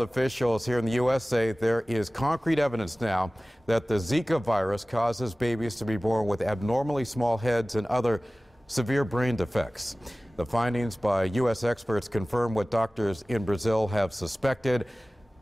Officials here in the U.S. say there is concrete evidence now that the Zika virus causes babies to be born with abnormally small heads and other severe brain defects. The findings by U.S. experts confirm what doctors in Brazil have suspected.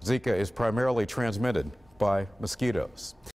Zika is primarily transmitted by mosquitoes.